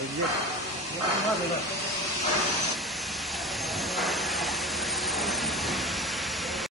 你게굉장 히.